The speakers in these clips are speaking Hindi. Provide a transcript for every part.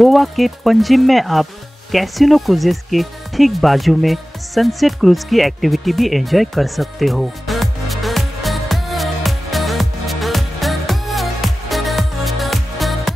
गोवा के पंजिम में आप कैसिनो क्रूजेस के ठीक बाजू में सनसेट क्रूज की एक्टिविटी भी एंजॉय कर सकते हो।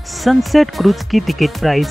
सनसेट क्रूज की टिकट प्राइस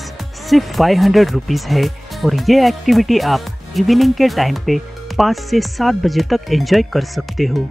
सिर्फ़ फाइव हंड्रेड रुपीज़ है और ये एक्टिविटी आप इवनिंग के टाइम पे पाँच से सात बजे तक एंजॉय कर सकते हो।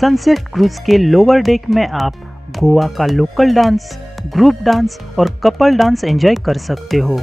सनसेट क्रूज के लोअर डेक में आप गोवा का लोकल डांस, ग्रुप डांस और कपल डांस एंजॉय कर सकते हो।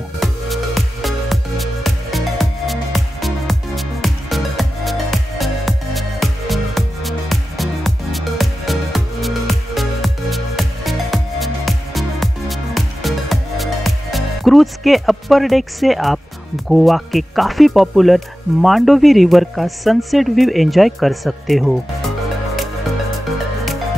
क्रूज के अपर डेक से आप गोवा के काफ़ी पॉपुलर मांडोवी रिवर का सनसेट व्यू एंजॉय कर सकते हो।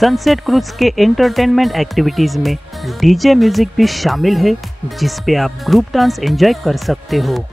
सनसेट क्रूज के एंटरटेनमेंट एक्टिविटीज़ में डीजे म्यूज़िक भी शामिल है जिसपे आप ग्रुप डांस एंजॉय कर सकते हो।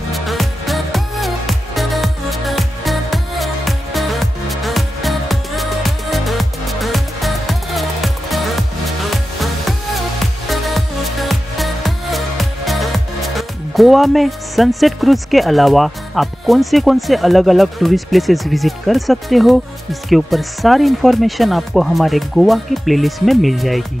गोवा में सनसेट क्रूज के अलावा आप कौन से कौन से अलग अलग टूरिस्ट प्लेसेस विज़िट कर सकते हो? इसके ऊपर सारी इन्फॉर्मेशन आपको हमारे गोवा के प्लेलिस्ट में मिल जाएगी।